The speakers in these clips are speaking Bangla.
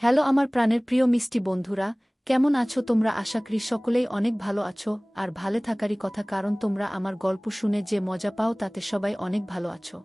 হ্যালো আমার প্রাণের প্রিয় মিষ্টি বন্ধুরা, কেমন আছো তোমরা? আশা করি সকলেই অনেক ভালো আছো, আর ভালো থাকারই কথা কারণ তোমরা আমার গল্প শুনে যে মজা পাও তাতে সবাই অনেক ভালো আছো।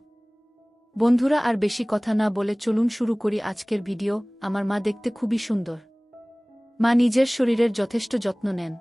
বন্ধুরা, আর বেশি কথা না বলে চলুন শুরু করি আজকের ভিডিও, আমার মা দেখতে খুবই সুন্দর। মা নিজের শরীরের যথেষ্ট যত্ন নেন।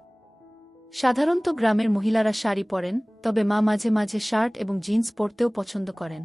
সাধারণত গ্রামের মহিলারা শাড়ি পরেন, তবে মা মাঝে মাঝে শার্ট এবং জিন্স পরতেও পছন্দ করেন।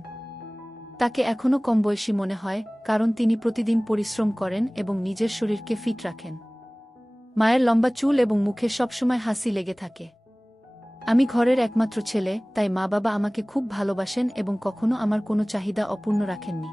তাকে এখনও কম বয়সী মনে হয়, কারণ তিনি প্রতিদিন পরিশ্রম করেন এবং নিজের শরীরকে ফিট রাখেন। মায়ের লম্বা চুল এবং মুখে সবসময় হাসি লেগে থাকে। আমি ঘরের একমাত্র ছেলে, তাই মা বাবা আমাকে খুব ভালোবাসেন এবং কখনো আমার কোনো চাহিদা অপূর্ণ রাখেননি।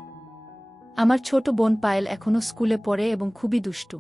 আমার ছোট বোন পায়েল এখনও স্কুলে পড়ে এবং খুবই দুষ্টু।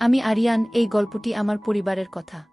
আমি আরিয়ান, এই গল্পটি আমার পরিবারের কথা।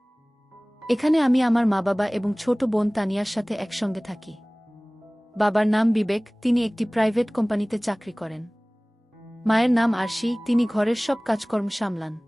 এখানে আমি আমার মা বাবা এবং ছোট বোন তানিয়ার সাথে একসঙ্গে থাকি। বাবার নাম বিবেক, তিনি একটি প্রাইভেট কোম্পানিতে চাকরি করেন। মায়ের নাম আরশি, তিনি ঘরের সব কাজকর্ম সামলান।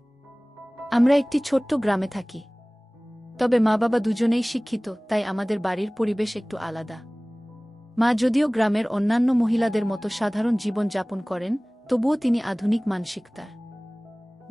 আমরা একটি ছোট্ট গ্রামে থাকি। তবে মা বাবা দুজনেই শিক্ষিত, তাই আমাদের বাড়ির পরিবেশ একটু আলাদা। মা যদিও গ্রামের অন্যান্য মহিলাদের মতো সাধারণ জীবন যাপন করেন, তবুও তিনি আধুনিক মানসিকতার।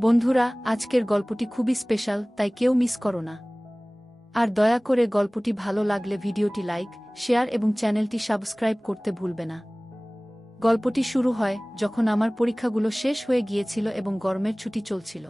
বন্ধুরা, আজকের গল্পটি খুবই স্পেশাল, তাই কেউ মিস করো না। আর দয়া করে গল্পটি ভালো লাগলে ভিডিওটি লাইক শেয়ার এবং চ্যানেলটি সাবস্ক্রাইব করতে ভুলবে না। গল্পটি শুরু হয় যখন আমার পরীক্ষাগুলো শেষ হয়ে গিয়েছিল এবং গরমের ছুটি চলছিল।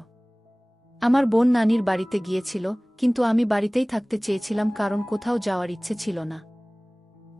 আমার বোন নানির বাড়িতে গিয়েছিল, কিন্তু আমি বাড়িতেই থাকতে চেয়েছিলাম কারণ কোথাও যাওয়ার ইচ্ছে ছিল না।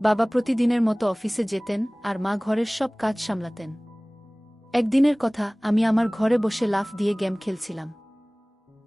বাবা প্রতিদিনের মতো অফিসে যেতেন আর মা ঘরের সব কাজ সামলাতেন। একদিনের কথা, আমি আমার ঘরে বসে লাফ দিয়ে গেম খেলছিলাম।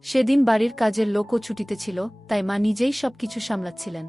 সেদিন বাড়ির কাজের লোকও ছুটিতে ছিল, তাই মা নিজেই সবকিছু সামলাচ্ছিলেন।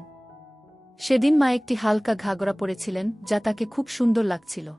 সেদিন মা একটি হালকা ঘাগরা পরেছিলেন, যা তাকে খুব সুন্দর লাগছিল।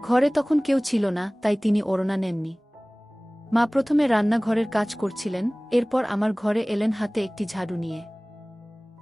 ঘরে তখন কেউ ছিল না, তাই তিনি ওড়না নেননি। মা প্রথমে রান্নাঘরের কাজ করছিলেন, এরপর আমার ঘরে এলেন হাতে একটি ঝাড়ু নিয়ে।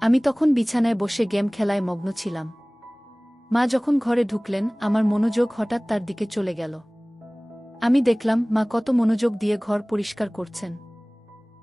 আমি তখন বিছানায় বসে গেম খেলায় মগ্ন ছিলাম। মা যখন ঘরে ঢুকলেন, আমার মনোযোগ হঠাৎ তার দিকে চলে গেল। আমি দেখলাম, মা কত মনোযোগ দিয়ে ঘর পরিষ্কার করছেন।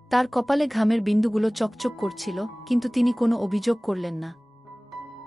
তার কপালে ঘামের বিন্দুগুলো চকচক করছিল, কিন্তু তিনি কোনো অভিযোগ করলেন না।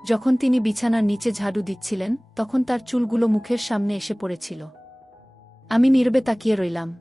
যখন তিনি বিছানার নিচে ঝাড়ু দিচ্ছিলেন, তখন তার চুলগুলো মুখের সামনে এসে পড়েছিল। আমি নীরবে তাকিয়ে রইলাম।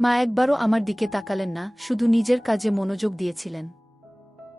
মা একবারও আমার দিকে তাকালেন না, শুধু নিজের কাজে মনোযোগ দিয়েছিলেন।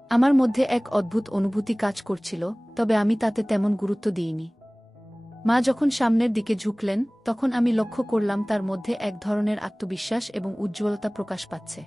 আমার মধ্যে এক অদ্ভুত অনুভূতি কাজ করছিল, তবে আমি তাতে তেমন গুরুত্ব দিইনি। মা যখন সামনের দিকে ঝুঁকলেন, তখন আমি লক্ষ্য করলাম তার মধ্যে এক ধরনের আত্মবিশ্বাস এবং উজ্জ্বলতা প্রকাশ পাচ্ছে।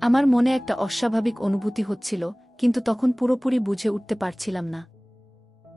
আমার মনে একটা অস্বাভাবিক অনুভূতি হচ্ছিল কিন্তু তখন পুরোপুরি বুঝে উঠতে পারছিলাম না।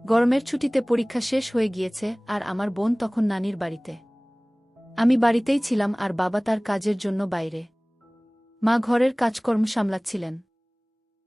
গরমের ছুটিতে পরীক্ষা শেষ হয়ে গিয়েছে আর আমার বোন তখন নানির বাড়িতে। আমি বাড়িতেই ছিলাম আর বাবা তার কাজের জন্য বাইরে। মা ঘরের কাজকর্ম সামলাচ্ছিলেন।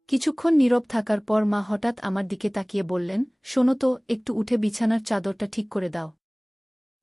কিছুক্ষণ নীরব থাকার পর মা হঠাৎ আমার দিকে তাকিয়ে বললেন, শোনো তো, একটু উঠে বিছানার চাদরটা ঠিক করে দাও।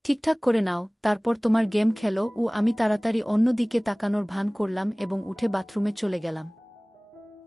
ঠিকঠাক করে নাও, তারপর তোমার গেম খেলো ও আমি তাড়াতাড়ি অন্য দিকে তাকানোর ভান করলাম এবং উঠে বাথরুমে চলে গেলাম।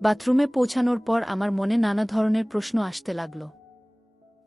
বাথরুমে পৌঁছানোর পর আমার মনে নানা ধরনের প্রশ্ন আসতে লাগল।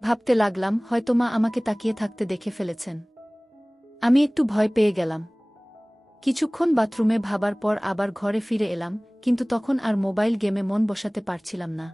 ভাবতে লাগলাম, হয়তো মা আমাকে তাকিয়ে থাকতে দেখে ফেলেছেন। আমি একটু ভয় পেয়ে গেলাম। কিছুক্ষণ বাথরুমে ভাবার পর আবার ঘরে ফিরে এলাম, কিন্তু তখন আর মোবাইল গেমে মন বসাতে পারছিলাম না।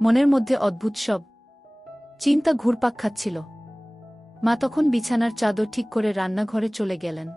মনের মধ্যে অদ্ভুত সব চিন্তা ঘুরপাক খাচ্ছিল। মা তখন বিছানার চাদর ঠিক করে রান্নাঘরে চলে গেলেন।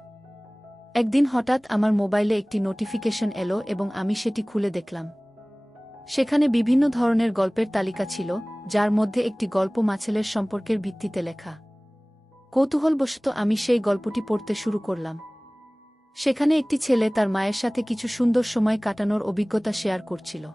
একদিন হঠাৎ আমার মোবাইলে একটি নোটিফিকেশন এলো এবং আমি সেটি খুলে দেখলাম। সেখানে বিভিন্ন ধরনের গল্পের তালিকা ছিল, যার মধ্যে একটি গল্প মাছেলের সম্পর্কের ভিত্তিতে লেখা। কৌতূহলবশত আমি সেই গল্পটি পড়তে শুরু করলাম। সেখানে একটি ছেলে তার মায়ের সাথে কিছু সুন্দর সময় কাটানোর অভিজ্ঞতা শেয়ার করছিল।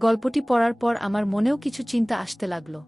গল্পটি পড়ার পর আমার মনেও কিছু চিন্তা আসতে লাগল।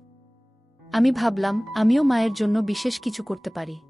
আমি ভাবলাম, আমিও মায়ের জন্য বিশেষ কিছু করতে পারি।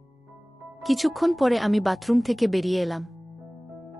কিছুক্ষণ পরে আমি বাথরুম থেকে বেরিয়ে এলাম।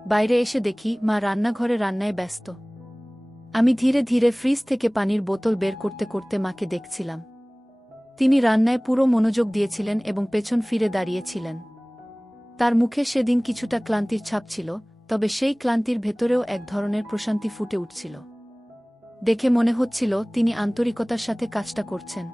বাইরে এসে দেখি মা রান্নাঘরে রান্নায় ব্যস্ত। আমি ধীরে ধীরে ফ্রিজ থেকে পানির বোতল বের করতে করতে মাকে দেখছিলাম। তিনি রান্নায় পুরো মনোযোগ দিয়েছিলেন এবং পেছন ফিরে দাঁড়িয়েছিলেন। তার মুখে সেদিন কিছুটা ক্লান্তির ছাপ ছিল, তবে সেই ক্লান্তির ভেতরেও এক ধরনের প্রশান্তি ফুটে উঠছিল। দেখে মনে হচ্ছিল তিনি আন্তরিকতার সাথে কাজটা করছেন।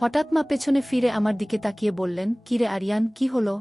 হঠাৎ মা পেছনে ফিরে আমার দিকে তাকিয়ে বললেন, কিরে আরিয়ান, কি হল?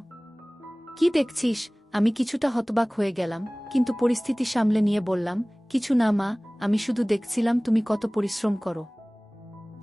কি দেখছিস? আমি কিছুটা হতবাক হয়ে গেলাম, কিন্তু পরিস্থিতি সামলে নিয়ে বললাম, কিছু না মা, আমি শুধু দেখছিলাম তুমি কত পরিশ্রম করো।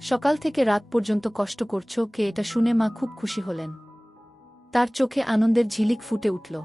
সকাল থেকে রাত পর্যন্ত কষ্ট করছ, কে এটা শুনে মা খুব খুশি হলেন। তার চোখে আনন্দের ঝিলিক ফুটে উঠল।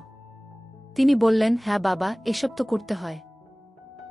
তিনি বললেন হ্যাঁ বাবা, এসব তো করতে হয়।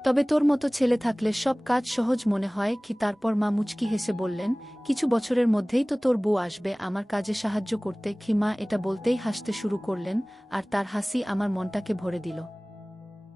তবে তোর মতো ছেলে থাকলে সব কাজ সহজ মনে হয় কি? তারপর মা মুচকি হেসে বললেন, কিছু বছরের মধ্যেই তো তোর বউ আসবে, আমার কাজে সাহায্য করতে। কি মা এটা বলতেই হাসতে শুরু করলেন, আর তার হাসি আমার মনটাকে ভরে দিল।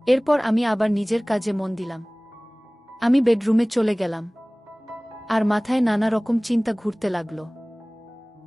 এরপর আমি আবার নিজের কাজে মন দিলাম। আমি বেডরুমে চলে গেলাম। আর মাথায় নানা রকম চিন্তা ঘুরতে লাগল।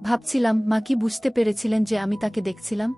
ভাবছিলাম, মা কি বুঝতে পেরেছিলেন যে আমি তাকে দেখছিলাম?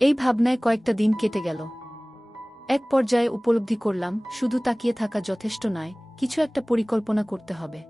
এই ভাবনায় কয়েকটা দিন কেটে গেল। এক পর্যায়ে উপলব্ধি করলাম, শুধু তাকিয়ে থাকা যথেষ্ট নয়, কিছু একটা পরিকল্পনা করতে হবে।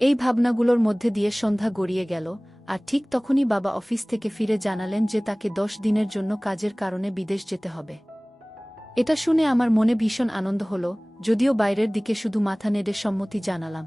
এই ভাবনাগুলোর মধ্যে দিয়ে সন্ধ্যা গড়িয়ে গেল, আর ঠিক তখনই বাবা অফিস থেকে ফিরে জানালেন যে তাকে দশ দিনের জন্য কাজের কারণে বিদেশ যেতে হবে। এটা শুনে আমার মনে ভীষণ আনন্দ হল, যদিও বাইরের দিকে শুধু মাথা নেড়ে সম্মতি জানালাম।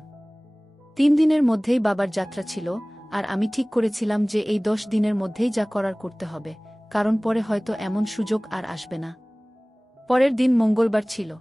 তিন দিনের মধ্যেই বাবার যাত্রা ছিল, আর আমি ঠিক করেছিলাম যে এই দশ দিনের মধ্যেই যা করার করতে হবে, কারণ পরে হয়তো এমন সুযোগ আর আসবে না। পরের দিন মঙ্গলবার ছিল।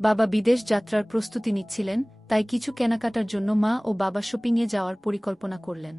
বাবা বিদেশ যাত্রার প্রস্তুতি নিচ্ছিলেন, তাই কিছু কেনাকাটার জন্য মা ও বাবা শপিংয়ে যাওয়ার পরিকল্পনা করলেন।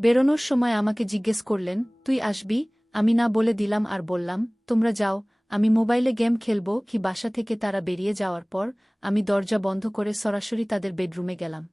বেরোনোর সময় আমাকে জিজ্ঞেস করলেন, তুই আসবি? আমি না বলে দিলাম আর বললাম, তোমরা যাও, আমি মোবাইলে গেম খেলব কি বাসা থেকে তারা বেরিয়ে যাওয়ার পর আমি দরজা বন্ধ করে সরাসরি তাদের বেডরুমে গেলাম।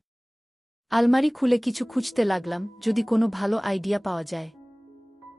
আলমারি খুলে কিছু খুঁজতে লাগলাম, যদি কোনো ভালো আইডিয়া পাওয়া যায়।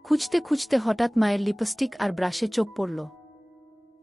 খুঁজতে খুঁজতে হঠাৎ মায়ের লিপস্টিক আর ব্রাশে চোখ পড়ল।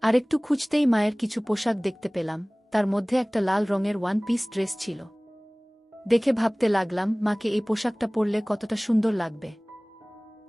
আরেকটু খুঁজতেই মায়ের কিছু পোশাক দেখতে পেলাম। তার মধ্যে একটা লাল রঙের ওয়ান পিস ড্রেস ছিল। দেখে ভাবতে লাগলাম, মাকে এই পোশাকটা পরলে কতটা সুন্দর লাগবে।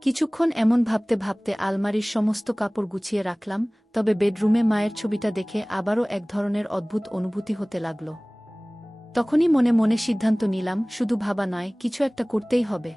কিছুক্ষণ এমন ভাবতে ভাবতে আলমারির সমস্ত কাপড় গুছিয়ে রাখলাম, তবে বেডরুমে মায়ের ছবিটা দেখে আবারও এক ধরনের অদ্ভুত অনুভূতি হতে লাগল। তখনই মনে মনে সিদ্ধান্ত নিলাম, শুধু ভাবা নয়, কিছু একটা করতেই হবে।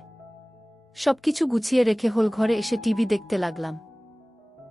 সবকিছু গুছিয়ে রেখে হোল ঘরে এসে টিভি দেখতে লাগলাম।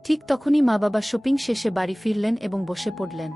ঠিক তখনই মা বাবা শপিং শেষে বাড়ি ফিরলেন এবং বসে পড়লেন।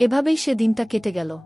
এভাবেই সে দিনটা কেটে গেল।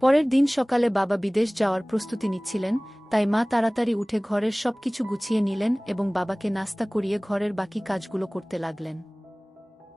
পরের দিন সকালে বাবা বিদেশ যাওয়ার প্রস্তুতি নিচ্ছিলেন, তাই মা তাড়াতাড়ি উঠে ঘরের সবকিছু গুছিয়ে নিলেন এবং বাবাকে নাস্তা করিয়ে ঘরের বাকি কাজগুলো করতে লাগলেন।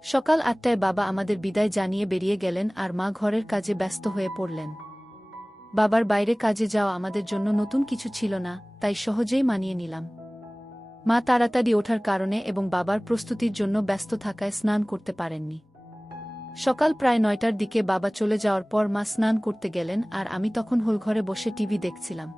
সকাল আটটায় বাবা আমাদের বিদায় জানিয়ে বেরিয়ে গেলেন আর মা ঘরের কাজে ব্যস্ত হয়ে পড়লেন। বাবার বাইরে কাজে যাওয়া আমাদের জন্য নতুন কিছু ছিল না, তাই সহজেই মানিয়ে নিলাম। মা তাড়াতাড়ি ওঠার কারণে এবং বাবার প্রস্তুতির জন্য ব্যস্ত থাকায় স্নান করতে পারেননি। সকাল প্রায় নয়টার দিকে বাবা চলে যাওয়ার পর মা স্নান করতে গেলেন আর আমি তখন হোলঘরে বসে টিভি দেখছিলাম।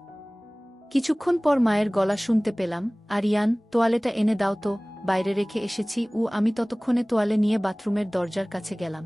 কিছুক্ষণ পর মায়ের গলা শুনতে পেলাম, আরিয়ান, তোয়ালেটা এনে দাও তো, বাইরে রেখে এসেছি ও আমি ততক্ষণে তোয়ালে নিয়ে বাথরুমের দরজার কাছে গেলাম।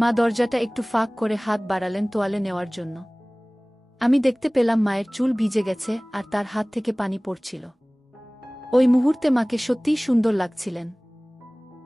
মা দরজাটা একটু ফাঁক করে হাত বাড়ালেন তোয়ালে নেওয়ার জন্য। আমি দেখতে পেলাম মায়ের চুল ভিজে গেছে আর তার হাত থেকে পানি পড়ছিল। ওই মুহূর্তে মাকে সত্যিই সুন্দর লাগছিলেন।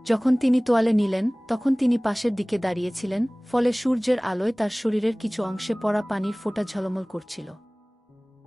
যখন তিনি তোয়ালে নিলেন, তখন তিনি পাশের দিকে দাঁড়িয়েছিলেন, ফলে সূর্যের আলোয় তার শরীরের কিছু অংশে পড়া পানির ফোঁটা ঝলমল করছিল।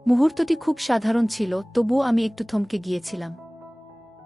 মুহূর্তটি খুব সাধারণ ছিল, তবুও আমি একটু থমকে গিয়েছিলাম।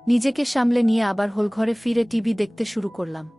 নিজেকে সামলে নিয়ে আবার হোলঘরে ফিরে টিভি দেখতে শুরু করলাম।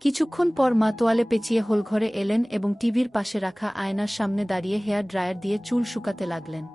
কিছুক্ষণ পর মা তোয়ালে পেঁচিয়ে হোলঘরে এলেন এবং টিভির পাশে রাখা আয়নার সামনে দাঁড়িয়ে হেয়ার ড্রায়ার দিয়ে চুল শুকাতে লাগলেন।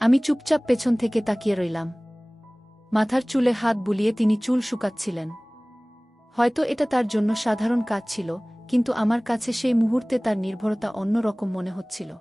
আমি চুপচাপ পেছন থেকে তাকিয়ে রইলাম। মাথার চুলে হাত বুলিয়ে তিনি চুল শুকাচ্ছিলেন। হয়তো এটা তার জন্য সাধারণ কাজ ছিল, কিন্তু আমার কাছে সেই মুহূর্তে তার নির্ভরতা অন্য রকম মনে হচ্ছিল।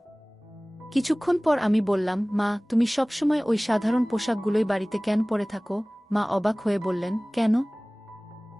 কিছুক্ষণ পর আমি বললাম, মা, তুমি সবসময় ওই সাধারণ পোশাকগুলোই বাড়িতে কেন পরে থাকো? মা অবাক হয়ে বললেন, কেন?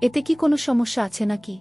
এতে কি কোনো সমস্যা আছে নাকি?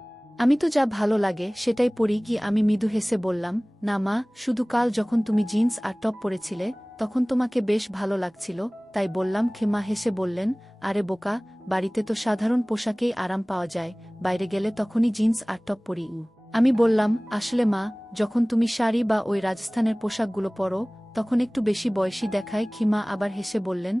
আমি তো যা ভালো লাগে, সেটাই পড়ি কি আমি মৃদু হেসে বললাম, না মা, শুধু কাল যখন তুমি জিন্স আর টপ পরেছিলে, তখন তোমাকে বেশ ভালো লাগছিল তাই বললাম, খেমা হেসে বললেন, আরে বোকা, বাড়িতে তো সাধারণ পোশাকেই আরাম পাওয়া যায়, বাইরে গেলে তখনই জিন্স আর টপ পরি উ। আমি বললাম, আসলে মা, যখন তুমি শাড়ি বা ওই রাজস্থানের পোশাকগুলো পরো, তখন একটু বেশি বয়সী দেখায় খিমা আবার হেসে বললেন,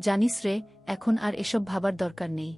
জানিস রে, এখন আর এসব ভাবার দরকার নেই।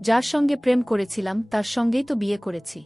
যার সঙ্গে প্রেম করেছিলাম, তার সঙ্গেই তো বিয়ে করেছি।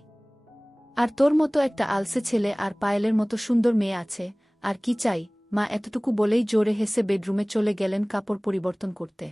আর তোর মতো একটা আলসে ছেলে আর পায়েলের মতো সুন্দর মেয়ে আছে, আর কি চাই? মা এতটুকু বলেই জোরে হেসে বেডরুমে চলে গেলেন কাপড় পরিবর্তন করতে।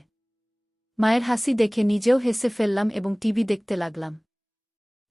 মায়ের হাসি দেখে নিজেও হেসে ফেললাম এবং টিভি দেখতে লাগলাম।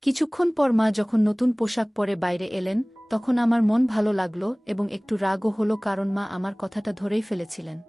কিছুক্ষণ পর মা যখন নতুন পোশাক পরে বাইরে এলেন, তখন আমার মন ভালো লাগল এবং একটু রাগও হলো কারণ মা আমার কথাটা ধরেই ফেলেছিলেন।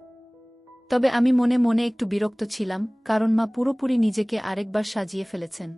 তবে আমি মনে মনে একটু বিরক্ত ছিলাম, কারণ মা পুরোপুরি নিজেকে আরেকবার সাজিয়ে ফেলেছেন।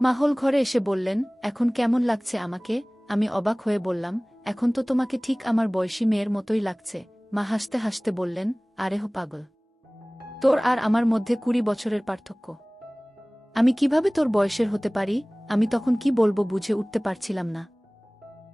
মাহল ঘরে এসে বললেন, এখন কেমন লাগছে আমাকে? আমি অবাক হয়ে বললাম এখন তো তোমাকে ঠিক আমার বয়সী মেয়ের মতোই লাগছে। মা হাসতে হাসতে বললেন, আরে হো পাগল। তোর আর আমার মধ্যে কুড়ি বছরের পার্থক্য। আমি কীভাবে তোর বয়সের হতে পারি? আমি তখন কি বলব বুঝে উঠতে পারছিলাম না।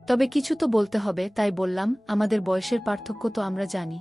তবে কিছু তো বলতে হবে, তাই বললাম, আমাদের বয়সের পার্থক্য তো আমরা জানি।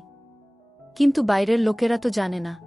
কিন্তু বাইরের লোকেরা তো জানে না।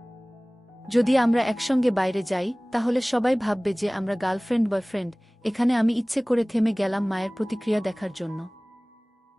যদি আমরা একসঙ্গে বাইরে যাই, তাহলে সবাই ভাববে যে আমরা গার্লফ্রেন্ড বয়ফ্রেন্ড। এখানে আমি ইচ্ছে করে থেমে গেলাম মায়ের প্রতিক্রিয়া দেখার জন্য।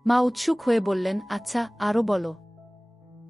মা উৎসুক হয়ে বললেন আচ্ছা আরও বলো।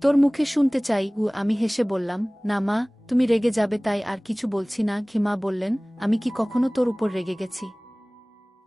তোর মুখে শুনতে চাই উ আমি হেসে বললাম, না মা, তুমি রেগে যাবে তাই আর কিছু বলছি না। কি মা বললেন, আমি কি কখনো তোর উপর রেগে গেছি?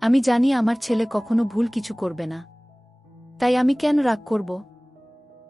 আমি জানি আমার ছেলে কখনো ভুল কিছু করবে না। তাই আমি কেন রাগ করব?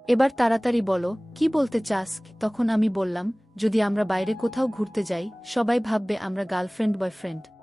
এবার তাড়াতাড়ি বলো, কি বলতে চাস? তখন আমি বললাম, যদি আমরা বাইরে কোথাও ঘুরতে যাই, সবাই ভাববে আমরা গার্লফ্রেন্ড, বয়ফ্রেন্ড।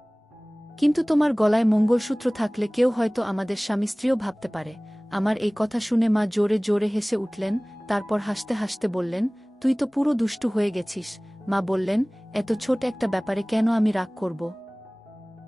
কিন্তু তোমার গলায় মঙ্গলসূত্র থাকলে কেউ হয়তো আমাদের স্বামী স্ত্রীও ভাবতে পারে। আমার এই কথা শুনে মা জোরে জোরে হেসে উঠলেন, তারপর হাসতে হাসতে বললেন, তুই তো পুরো দুষ্টু হয়ে গেছিস। মা বললেন, এত ছোট একটা ব্যাপারে কেন আমি রাগ করব?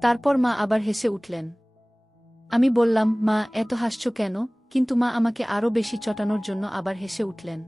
তারপর মা আবার হেসে উঠলেন, আমি বললাম, মা, এত হাসছ কেন? কিন্তু মা আমাকে আরও বেশি চটানোর জন্য আবার হেসে উঠলেন,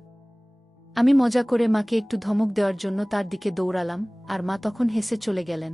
আমি মজা করে মাকে একটু ধমক দেওয়ার জন্য তার দিকে দৌড়ালাম। আর মা তখন হেসে চলে গেলেন।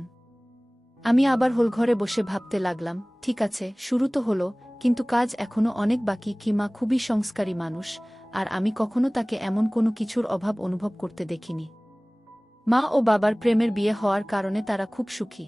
আমি আবার হোলঘরে বসে ভাবতে লাগলাম, ঠিক আছে, শুরু তো হলো, কিন্তু কাজ এখনও অনেক বাকি কি মা খুবই সংস্কারী মানুষ, আর আমি কখনো তাকে এমন কোনো কিছুর অভাব অনুভব করতে দেখিনি। মা ও বাবার প্রেমের বিয়ে হওয়ার কারণে তারা খুব সুখী।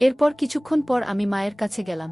এরপর কিছুক্ষণ পর আমি মায়ের কাছে গেলাম।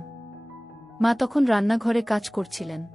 মা তখন রান্নাঘরে কাজ করছিলেন।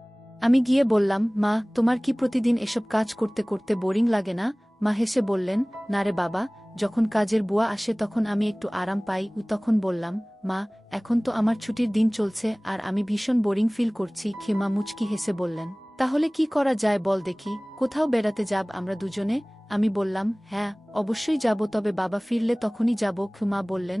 আমি গিয়ে বললাম, মা, তোমার কি প্রতিদিন এসব কাজ করতে করতে বোরিং লাগে না? মা হেসে বললেন, না রে বাবা, যখন কাজের বুয়া আসে তখন আমি একটু আরাম পাই। তখন বললাম, মা, এখন তো আমার ছুটির দিন চলছে আর আমি ভীষণ বোরিং ফিল করছি। খেমা মুচকি হেসে বললেন, তাহলে কি করা যায় বল দেখি, কোথাও বেড়াতে যাব আমরা দুজনে? আমি বললাম হ্যাঁ অবশ্যই যাব, তবে বাবা ফিরলে তখনই যাব। মা বললেন,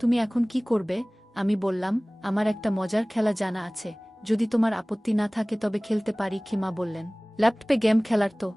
তুমি এখন কি করবে? আমি বললাম, আমার একটা মজার খেলা জানা আছে, যদি তোমার আপত্তি না থাকে তবে খেলতে পারি। খিমা বললেন, ল্যাপটপে গেম খেলার তো।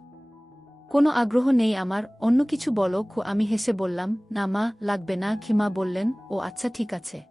কোনো আগ্রহ নেই আমার, অন্য কিছু বলো, খু, আমি হেসে বললাম, না মা, লাগবে না। খিমা বললেন, ও আচ্ছা ঠিক আছে।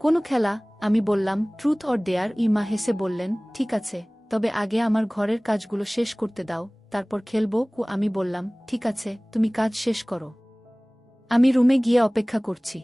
কোনো খেলা, আমি বললাম, ট্রুথ অর ডেয়ার? ই মা হেসে বললেন, ঠিক আছে, তবে আগে আমার ঘরের কাজগুলো শেষ করতে দাও, তারপর খেলব। কু আমি বললাম, ঠিক আছে, তুমি কাজ শেষ করো। আমি রুমে গিয়ে অপেক্ষা করছি।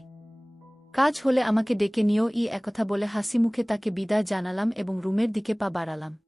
কাজ হলে আমাকে ডেকে নিও ই একথা বলে হাসি মুখে তাকে বিদায় জানালাম এবং রুমের দিকে পা বাড়ালাম।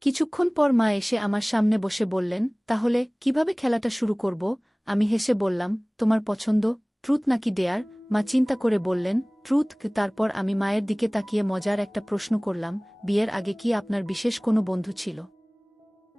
কিছুক্ষণ পর মা এসে আমার সামনে বসে বললেন, তাহলে কীভাবে খেলাটা শুরু করব? আমি হেসে বললাম, তোমার পছন্দ, ট্রুথ নাকি ডেয়ার? মা চিন্তা করে বললেন, ট্রুথ? তারপর আমি মায়ের দিকে তাকিয়ে মজার একটা প্রশ্ন করলাম, বিয়ের আগে কি আপনার বিশেষ কোনো বন্ধু ছিল?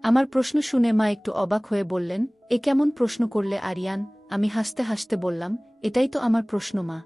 আমার প্রশ্ন শুনে মা একটু অবাক হয়ে বললেন, এ কেমন প্রশ্ন করলে আরিয়ান? আমি হাসতে হাসতে বললাম, এটাই তো আমার প্রশ্ন মা।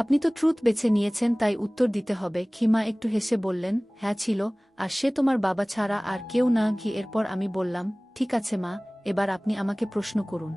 আপনি তো ট্রুথ বেছে নিয়েছেন, তাই উত্তর দিতে হবে। খিমা একটু হেসে বললেন হ্যাঁ ছিল, আর সে তোমার বাবা ছাড়া আর কেউ না, ঘি এরপর আমি বললাম, ঠিক আছে মা, এবার আপনি আমাকে প্রশ্ন করুন।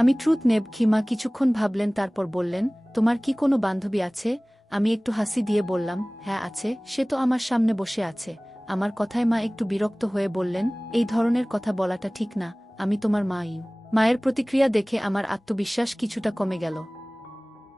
আমি ট্রুথ নেব খিমা কিছুক্ষণ ভাবলেন, তারপর বললেন, তোমার কি কোনো বান্ধবী আছে? আমি একটু হাসি দিয়ে বললাম হ্যাঁ আছে, সে তো আমার সামনে বসে আছে। আমার কথায় মা একটু বিরক্ত হয়ে বললেন, এই ধরনের কথা বলাটা ঠিক না, আমি তোমার মা ইউ মায়ের প্রতিক্রিয়া দেখে আমার আত্মবিশ্বাস কিছুটা কমে গেল।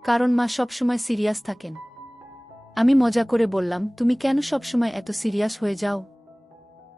কারণ মা সবসময় সিরিয়াস থাকেন। আমি মজা করে বললাম, তুমি কেন সবসময় এত সিরিয়াস হয়ে যাও?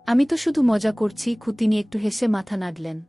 আমি তো শুধু মজা করছি খুতিনি একটু হেসে মাথা নাড়লেন।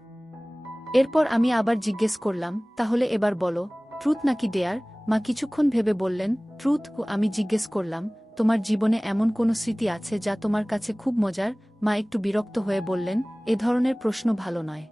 এরপর আমি আবার জিজ্ঞেস করলাম, তাহলে এবার বলো, ট্রুথ নাকি ডেয়ার? মা কিছুক্ষণ ভেবে বললেন, ট্রুথ আমি জিজ্ঞেস করলাম, তোমার জীবনে এমন কোনো স্মৃতি আছে যা তোমার কাছে খুব মজার? মা একটু বিরক্ত হয়ে বললেন, এ ধরনের প্রশ্ন ভালো নয়।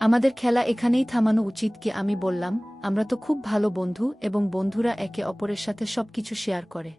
আমাদের খেলা এখানেই থামানো উচিত কি আমি বললাম, আমরা তো খুব ভালো বন্ধু এবং বন্ধুরা একে অপরের সাথে সবকিছু শেয়ার করে।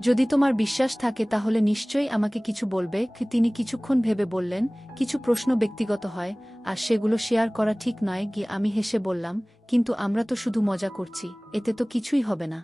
যদি তোমার বিশ্বাস থাকে তাহলে নিশ্চয়ই আমাকে কিছু বলবে তিনি কিছুক্ষণ ভেবে বললেন, কিছু প্রশ্ন ব্যক্তিগত হয়, আর সেগুলো শেয়ার করা ঠিক নয় গিয়ে আমি হেসে বললাম, কিন্তু আমরা তো শুধু মজা করছি, এতে তো কিছুই হবে না।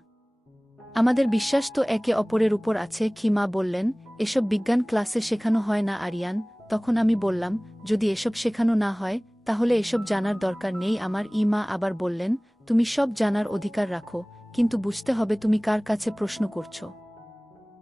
আমাদের বিশ্বাস তো একে অপরের উপর আছে খিমা বললেন, এসব বিজ্ঞান ক্লাসে শেখানো হয় না আরিয়ান, তখন আমি বললাম, যদি এসব শেখানো না হয় তাহলে এসব জানার দরকার নেই। আমার ইমা আবার বললেন, তুমি সব জানার অধিকার রাখো, কিন্তু বুঝতে হবে তুমি কার কাছে প্রশ্ন করছ।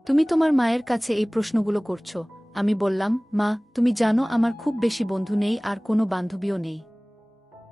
তুমি তোমার মায়ের কাছে এই প্রশ্নগুলো করছ। আমি বললাম, মা, তুমি জানো আমার খুব বেশি বন্ধু নেই আর কোনো বান্ধবীও নেই।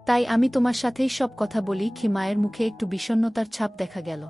তাই আমি তোমার সাথেই সব কথা বলি। কি মায়ের মুখে একটু বিষণ্নতার ছাপ দেখা গেল।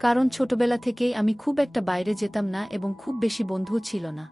কারণ ছোটবেলা থেকেই আমি খুব একটা বাইরে যেতাম না এবং খুব বেশি বন্ধুও ছিল না।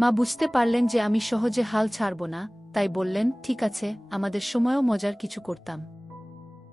মা বুঝতে পারলেন যে আমি সহজে হাল ছাড়ব না। তাই বললেন, ঠিক আছে, আমাদের সময়ও মজার কিছু করতাম।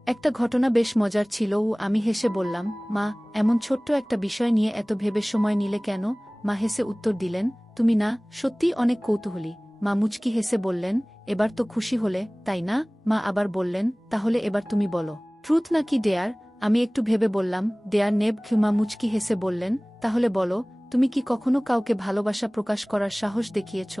একটা ঘটনা বেশ মজার ছিল ও আমি হেসে বললাম, মা, এমন ছোট্ট একটা বিষয় নিয়ে এত ভেবে সময় নিলে কেন? মা হেসে উত্তর দিলেন, তুমি না, সত্যিই অনেক কৌতূহলী। মা মুচকি হেসে বললেন, এবার তো খুশি হলে, তাই না? মা আবার বললেন, তাহলে এবার তুমি বলো। ট্রুথ নাকি, ডেয়ার? আমি একটু ভেবে বললাম দেয়ার নেব মা মুচকি হেসে বললেন, তাহলে বলো, তুমি কি কখনো কাউকে ভালোবাসা প্রকাশ করার সাহস দেখিয়েছ?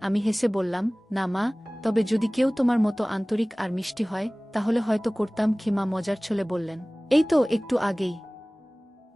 আমি হেসে বললাম, না মা, তবে যদি কেউ তোমার মতো আন্তরিক আর মিষ্টি হয়, তাহলে হয়তো করতাম খিমা মজার ছলে বললেন। এই তো, একটু আগেই।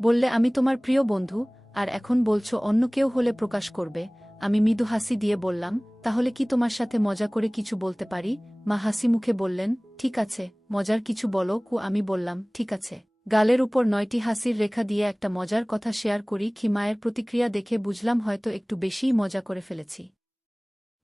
বললে আমি তোমার প্রিয় বন্ধু, আর এখন বলছো অন্য কেউ হলে প্রকাশ করবে। আমি মৃদু হাসি দিয়ে বললাম, তাহলে কি তোমার সাথে মজা করে কিছু বলতে পারি? মা হাসি মুখে বললেন, ঠিক আছে, মজার কিছু বলো কু। আমি বললাম, ঠিক আছে। গালের উপর নয়টি হাসির রেখা দিয়ে একটা মজার কথা শেয়ার করি খিমায়ের প্রতিক্রিয়া দেখে বুঝলাম হয়তো একটু বেশিই মজা করে ফেলেছি।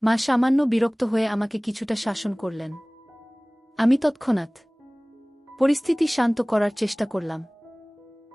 মা সামান্য বিরক্ত হয়ে আমাকে কিছুটা শাসন করলেন। আমি তৎক্ষণাৎ পরিস্থিতি শান্ত করার চেষ্টা করলাম।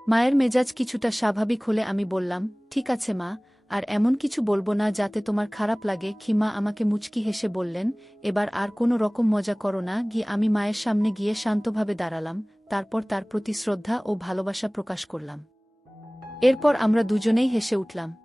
মায়ের মেজাজ কিছুটা স্বাভাবিক হলে আমি বললাম, ঠিক আছে মা, আর এমন কিছু বলব না যাতে তোমার খারাপ লাগে। খিমা আমাকে মুচকি হেসে বললেন, এবার আর কোনো রকম মজা করো না। গিয়ে আমি মায়ের সামনে গিয়ে শান্তভাবে দাঁড়ালাম, তারপর তার প্রতি শ্রদ্ধা ও ভালোবাসা প্রকাশ করলাম। এরপর আমরা দুজনেই হেসে উঠলাম।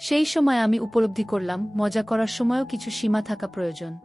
সেই সময় আমি উপলব্ধি করলাম, মজা করার সময়ও কিছু সীমা থাকা প্রয়োজন।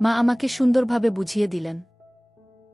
মা আমাকে সুন্দরভাবে বুঝিয়ে দিলেন।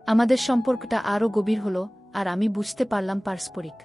আমাদের সম্পর্কটা আরও গভীর হল, আর আমি বুঝতে পারলাম পারস্পরিক।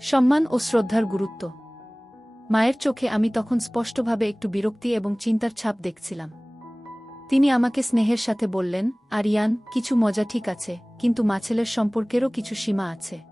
সম্মান ও শ্রদ্ধার গুরুত্ব। মায়ের চোখে আমি তখন স্পষ্টভাবে একটু বিরক্তি এবং চিন্তার ছাপ দেখছিলাম। তিনি আমাকে স্নেহের সাথে বললেন, আরিয়ান, কিছু মজা ঠিক আছে, কিন্তু মাছেলের সম্পর্কেরও কিছু সীমা আছে।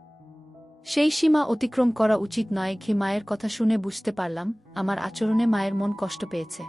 সেই সীমা অতিক্রম করা উচিত নয় ঘি মায়ের কথা শুনে বুঝতে পারলাম, আমার আচরণে মায়ের মন কষ্ট পেয়েছে।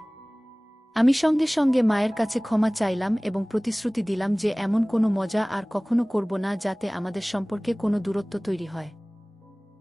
আমি সঙ্গে সঙ্গে মায়ের কাছে ক্ষমা চাইলাম এবং প্রতিশ্রুতি দিলাম যে এমন কোনো মজা আর কখনো করব না যাতে আমাদের সম্পর্কে কোনো দূরত্ব তৈরি হয়।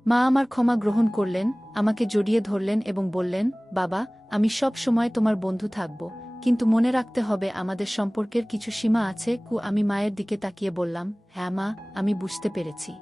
মা আমার ক্ষমা গ্রহণ করলেন, আমাকে জড়িয়ে ধরলেন এবং বললেন, বাবা, আমি সব সময় তোমার বন্ধু থাকব, কিন্তু মনে রাখতে হবে আমাদের সম্পর্কের কিছু সীমা আছে, কু, আমি মায়ের দিকে তাকিয়ে বললাম হ্যাঁ মা, আমি বুঝতে পেরেছি।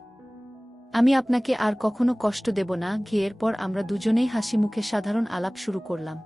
আমি আপনাকে আর কখনো কষ্ট দেব না, ঘিয়ের পর আমরা দুজনেই হাসি মুখে সাধারণ আলাপ শুরু করলাম।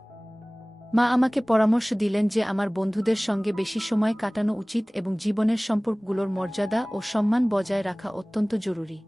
মা আমাকে পরামর্শ দিলেন যে আমার বন্ধুদের সঙ্গে বেশি সময় কাটানো উচিত এবং জীবনের সম্পর্কগুলোর মর্যাদা ও সম্মান বজায় রাখা অত্যন্ত জরুরি।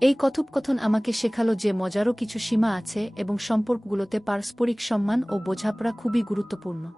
এই কথোপকথন আমাকে শেখালো যে মজারও কিছু সীমা আছে এবং সম্পর্কগুলোতে পারস্পরিক সম্মান ও বোঝাপড়া খুবই গুরুত্বপূর্ণ।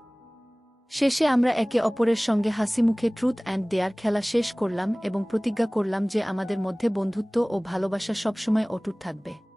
শেষে আমরা একে অপরের সঙ্গে হাসি মুখে ট্রুথ অ্যান্ড দেয়ার খেলা শেষ করলাম এবং প্রতিজ্ঞা করলাম যে আমাদের মধ্যে বন্ধুত্ব ও ভালোবাসা সবসময় অটুট থাকবে।